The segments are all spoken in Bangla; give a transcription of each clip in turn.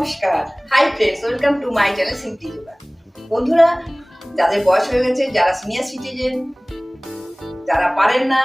নমস্কার। Hi friends welcome to my channel simply yoga বন্ধুরা, যাদের বয়স হয়ে গেছে, যারা সিনিয়র সিটিজেন যারা পারেন না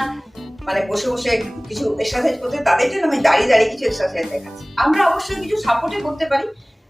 মানে বসে বসে কিছু এক্সারসাইজ করতে, তাদের জন্য আমি দাঁড়িয়ে দাঁড়িয়ে কিছু এক্সারসাইজ দেখাচ্ছি। আমরা অবশ্যই কিছু সাপোর্টে করতে পারি।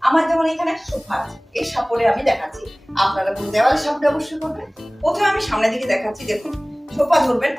আমার যেমন এখানে সোফা আছে, এই সাপোর্টে আমি দেখাচ্ছি। আপনারা কোন দেওয়ালের সাপোর্টে অবশ্যই করবেন। প্রথমে আমি সামনের দিকে দেখাচ্ছি, দেখুন সোফা ধরবেন।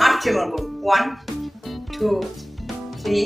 হাঁটছে মনে ওয়ান টু থ্রি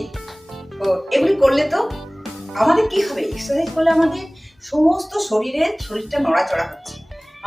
এগুলি করলে তো আমাদের কি হবে? এক্সারসাইজ করলে আমাদের সমস্ত শরীরের শরীরটা নড়াচড়া হচ্ছে।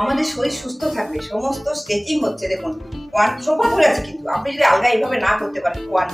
আমাদের শরীর সুস্থ থাকবে, সমস্ত স্ট্রেচিং হচ্ছে। দেখুন ওয়ান সোফা ধরে আছে কিন্তু। আপনি যদি আলগা এইভাবে না করতে পারেন ওয়ান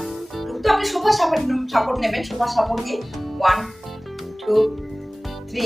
টু তো আপনি সোফা সাপোর্ট সাপোর্ট নেবেন সোফা সাপোর্ট দিয়ে one two three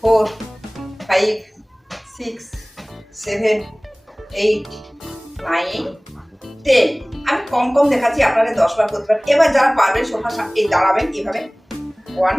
four five six seven eight nine ten আমি কম কম দেখাচ্ছি আপনারা দশ বার করতে পারেন। এবার যারা পারবেন সোফা এই দাঁড়াবেন, এইভাবে one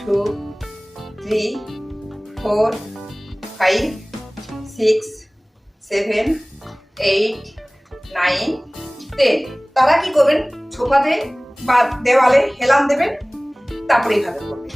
two three four five six seven eight nine ten তারা কি করবেন? সোফাতে বা দেওয়ালে হেলান দেবেন, তারপরে এইভাবে করবেন।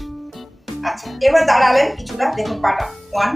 আচ্ছা এবার দাঁড়ালেন কিছুটা, দেখুন পাটা। ওয়ান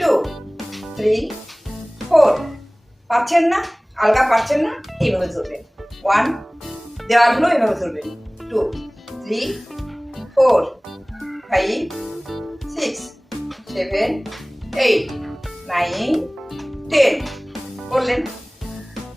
টু থ্রি ফোর পাচ্ছেন না? আলগা পাচ্ছেন না? এইভাবে ধরবেন। ওয়ান দেওয়ালগুলো এইভাবে ধরবেন। Two three four five six seven eight nine ten করলেন।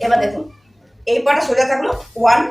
এবার দেখুন, এই পাটা সোজা থাকল। ওয়ান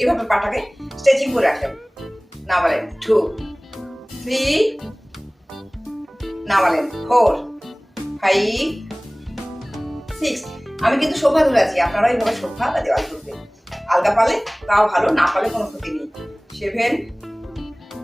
এভাবে পাটাকে স্ট্রেচিং করে রাখলেন নামালেন। টু থ্রি নামালেন। ফোর ফাইভ সিক্স আমি কিন্তু সোফা ধরে আছি। আপনারা এইভাবে সোফা বা দেওয়াল ধরবেন আলগা পালে তাও ভালো, না পালে কোনো ক্ষতি নেই। সেভেন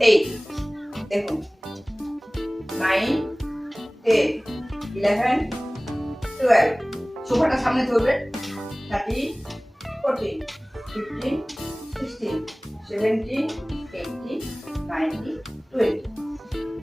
এইট দেখুন। নাইন টেন ইলেভেন টুয়েলভ সোফাটা সামনে ধরবেন thirteen fourteen fifteen sixteen seventeen eighteen nineteen twenty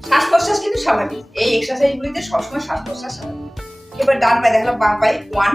শ্বাস প্রশ্বাস কিন্তু স্বাভাবিক। এই এক্সারসাইজগুলিতে সবসময় শ্বাস প্রশ্বাস স্বাভাবিক। এবার ডান পায়ে দেখালাম, বাম পায়ে। One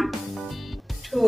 two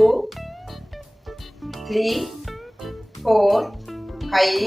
three four five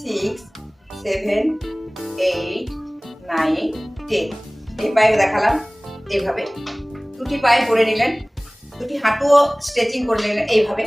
six seven eight nine ten এই পায়ে দেখালাম। এইভাবে। দুটি পায়ে করে নিলেন। দুটি হাঁটুও স্ট্রেচিং করে নিলেন এইভাবে।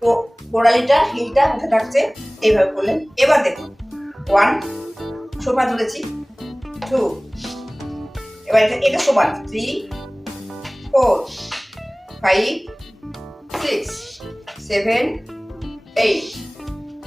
তো গোড়ালিটা, হিলটা উঠে থাকছে, এইভাবে করলেন। এবার দেখুন। ওয়ান সোফা ধরেছি টু এবার এটা এটা সমান। Three four five six seven eight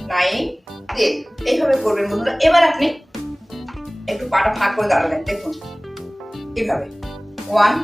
nine ten এইভাবে করবেন বন্ধুরা। এবার আপনি একটু পাটা ফাঁক করে দাঁড়ালেন, দেখুন। এইভাবে। ওয়ান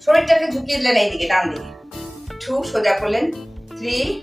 শরীরটাকে ঝুঁকিয়ে দিলেন এইদিকে, ডান দিকে। টু সোজা করলেন। থ্রি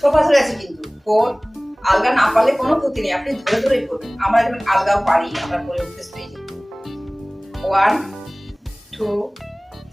সোফা ধরে আছে কিন্তু। ফোর আলগা না পারলে কোনো ক্ষতি নেই। আপনি ধরে ধরে করবেন। আমরা যেমন আলগাও পারি, আমরা করে উঠতে one two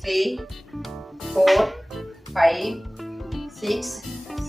three four five six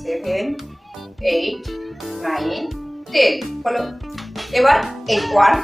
seven eight nine ten হলো। এবার এই ওয়ান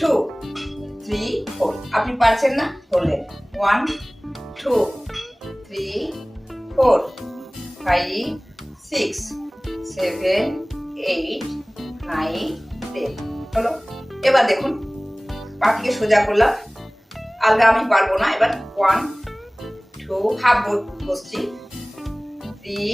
টু থ্রি ফোর আপনি পারছেন না? ধরলেন one two three four five six seven eight nine ten হলো। এবার দেখুন। পাখিকে সোজা করলাম। আলগা আমি পারব না। এবার ওয়ান টু হাফ বসছি। Three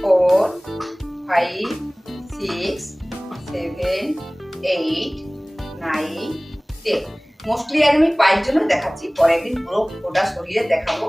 four five six seven eight nine ten mostly আমি পায়ের জন্য দেখাচ্ছি পরে একদিন পুরো গোটা শরীরে দেখাবো।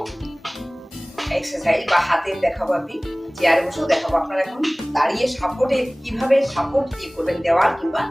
এক্সারসাইজ বা হাতের দেখাবো আমি চেয়ারে বসেও দেখাবো। আপনারা এখন দাঁড়িয়ে সাপোর্টে কীভাবে সাপোর্ট দিয়ে করবেন, দেওয়াল কিংবা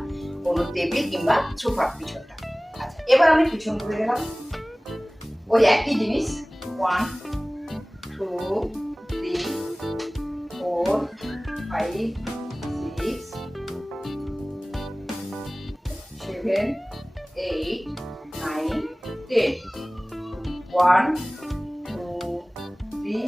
কোনো টেবিল কিংবা সোফার পিছনটা। আচ্ছা এবার আমি পিছন করে গেলাম। ওই একই জিনিস। One two six seven eight nine ten one two three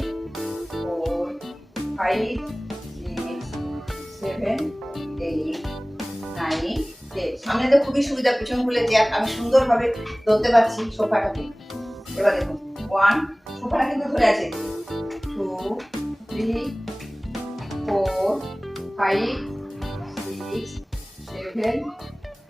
four five six seven eight nine ten সামনে তো খুবই সুবিধা, পিছন খুলে যে আমি সুন্দরভাবে ধরতে পারছি সোফাটাকে। এবার দেখুন ওয়ান সোফাটা কিন্তু ধরে আছে। Two three five six seven seven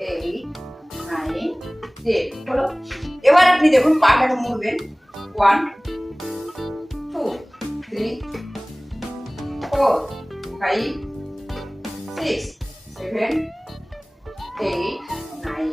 eight nine ten হলো এবার আপনি দেখুন পাটাকে মুড়বেন। One two three four five six seven eight nine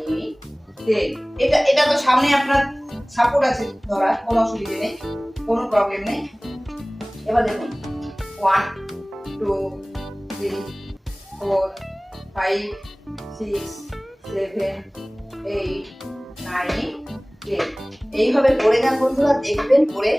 ten এটা এটা তো সামনে আপনার সাপোর্ট আছে ধরার, কোনো অসুবিধে নেই, কোনো প্রবলেম নেই। এবার দেখুন। One four five six seven eight nine ten এইভাবে করে যান বন্ধুরা, দেখবেন করে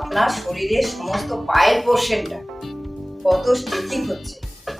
আপনার শরীরের সমস্ত পায়ের পোর্শনটা কত স্ট্রেচিং হচ্ছে,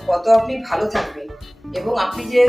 কত আপনি ভালো থাকবেন। এবং আপনি যে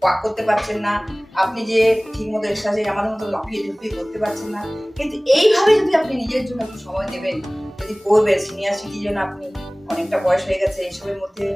ওয়াক করতে পারছেন না, আপনি যে ঠিক মতো এক্সারসাইজ আমাদের মতো লাফিয়ে ঝুঁপিয়ে করতে পারছেন না, কিন্তু এইভাবে যদি আপনি নিজের জন্য একটু সময় দেবেন, যদি করবেন সিনিয়র সিটিজেন আপনি অনেকটা বয়স হয়ে গেছে এইসবের মধ্যে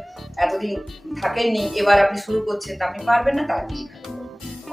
এতদিন থাকেননি, এবার আপনি শুরু করছেন, তা আপনি পারবেন না তার কি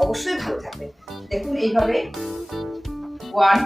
অবশ্যই ভালো থাকবেন। দেখুন, এইভাবে ওয়ান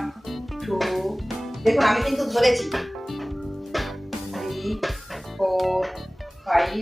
টু দেখুন, আমি কিন্তু ধরেছি। Three four five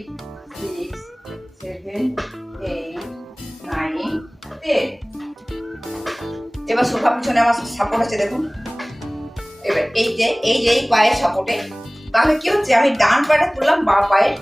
six seven eight nine ten এবার সোফা পিছনে আমার সাপোর্ট আছে, দেখুন। এবার এই যে এই যে, এই পায়ের সাপোর্টে তাহলে কি হচ্ছে? আমি ডান পাটা তুললাম, বা পায়ের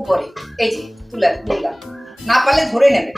উপরে। এই যে, তুলে তুললাম না পারলে ধরে নেবেন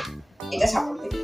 এটা সাপোর্ট দেবে।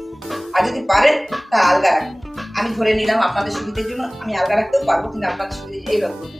আর যদি পারেন, তা আলগা রাখবেন। আমি ধরে নিলাম আপনাদের সুবিধের জন্য। আমি আলগা রাখতেও পারব, কিন্তু আপনাদের সুবিধে করবেন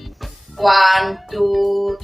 ওয়ান টু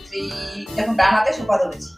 থ্রি দেখুন, ডান হাতে সোফা ধরেছি।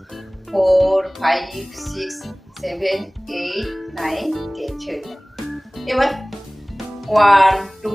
Four five six seven eight nine ten ছেড়ে এবার ওয়ান টু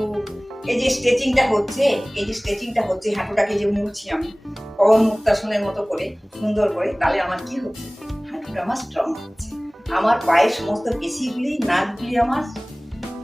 এই যে স্ট্রেচিংটা হচ্ছে, এই যে স্ট্রেচিংটা হচ্ছে হাঁটুটাকে যে মুড়ছি আমি পবন মুক্তাসনের মতো করে, সুন্দর করে, তাহলে আমার কি হচ্ছে? হাঁটুটা আমার স্ট্রং হচ্ছে। আমার পায়ের সমস্ত পেশিগুলি, নাকগুলি আমার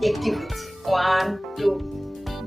অ্যাক্টিভ হচ্ছে। ওয়ান টু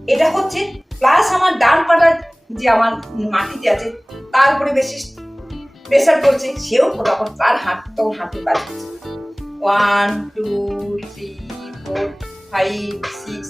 এটা হচ্ছে প্লাস আমার ডান পাটার যে আমার মাটিতে আছে, তার উপরে বেশি প্রেশার পড়ছে সেও তখন তার হাত তখন হাঁটু কাজ করছে। One two three four five six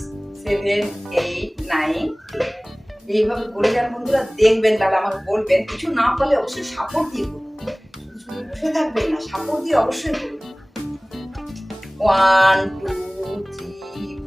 seven eight nine এইভাবে করে যান বন্ধুরা, দেখবেন তাহলে আমাকে বলবেন। কিছু না পারলে অবশ্যই সাপোর্ট দিয়ে শুধু বসে থাকবেন না সাপোর্ট দিয়ে অবশ্যই করুন one two three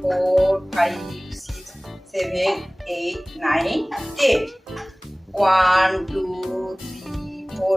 four five six seven eight nine ten one two three four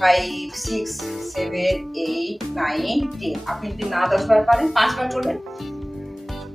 five six seven eight nine ten আপনি যদি না দশবার পারেন, পাঁচবার চলবেন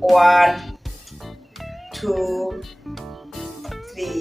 one two three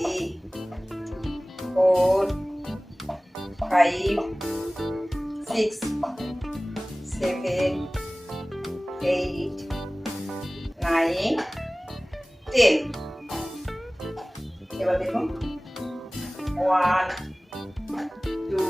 four five six seven eight nine ten এবার দেখুন one two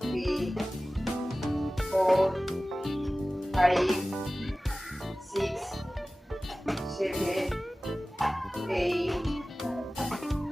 three four five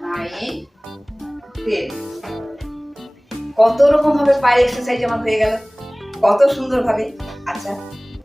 nine কত রকম ভাবে পায়ের এক্সারসাইজ আমার হয়ে গেল, কত সুন্দর ভাবে আচ্ছা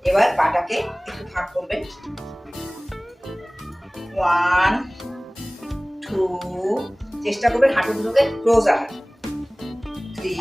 এবার পাটাকে একটু ভাগ করবেন। ওয়ান টু চেষ্টা করবেন হাঁটু দুটোকে ক্লোজ আনার। Three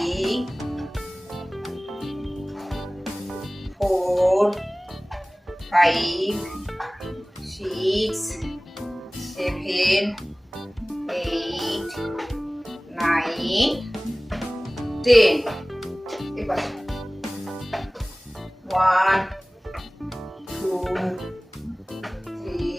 four five six seven eight nine ten এবার one two three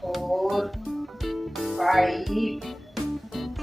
four five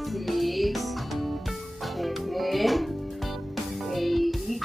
six seven eight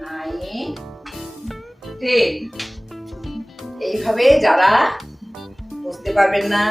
nine ten এইভাবে যারা বুঝতে পারবেন না,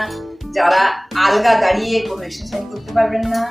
যারা আলগা দাঁড়িয়ে কোনো এক্সারসাইজ করতে পারবেন না,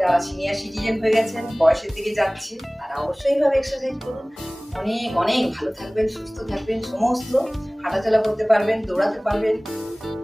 যারা সিনিয়র সিটিজেন হয়ে গেছেন, বয়সের দিকে যাচ্ছে তারা অবশ্যই এইভাবে এক্সারসাইজ করুন। অনেক অনেক ভালো থাকবেন, সুস্থ থাকবেন, সমস্ত হাঁটাচলা করতে পারবেন, দৌড়াতে পারবেন।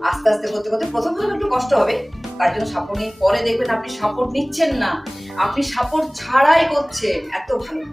আস্তে আস্তে করতে করতে প্রথম প্রথম একটু কষ্ট হবে, তার জন্য সাপোর্ট নিয়ে পরে দেখবেন আপনি সাপোর্ট নিচ্ছেন না। আপনি সাপোর্ট ছাড়াই করছেন, এত ভালো।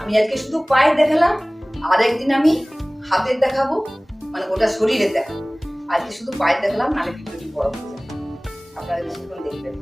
আমি আজকে শুধু পায়ের দেখালাম, আরেকদিন আমি হাতের দেখাবো মানে গোটা শরীরের দেখাবো। আজকে শুধু পায়ের দেখালাম নাহলে ভিডিওটি বড় হয়ে যাবে। আপনারা বেশিক্ষণ দেখবেন।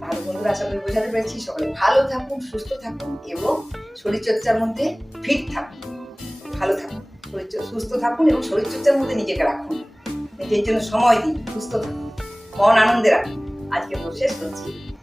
তাহলে বন্ধুরা, আশা করি বোঝাতে পেরেছি। সকলে ভালো থাকুন, সুস্থ থাকুন এবং শরীরচর্চার মধ্যে ফিট থাকুন। ভালো থাকুন। শরীর সুস্থ থাকুন এবং শরীরচর্চার মধ্যে নিজেকে রাখুন। নিজের জন্য সময় দিন, সুস্থ থাকুন। মন আনন্দে রাখুন। আজকে শেষ করছি।